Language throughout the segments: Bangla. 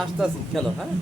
আসতেছি খেলো হ্যাঁ?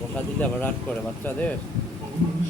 বকা দিলে আবার রাগ করে বাচ্চাদের।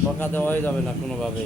বকা দেওয়াই যাবে না কোনোভাবে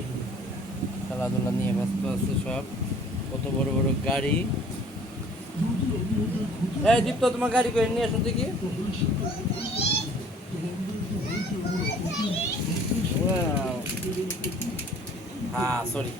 খেলাধুলা নিয়ে ব্যস্ত আছে সব। কত বড় বড় গাড়ি। হ্যাঁ দীপ্ত, তোমার গাড়ি করে নিয়ে আসো দেখি. হ্যাঁ সরি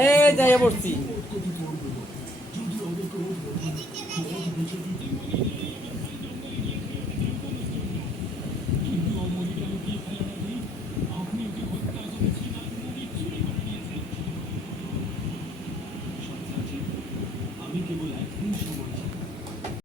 এই যাই পড়ছি।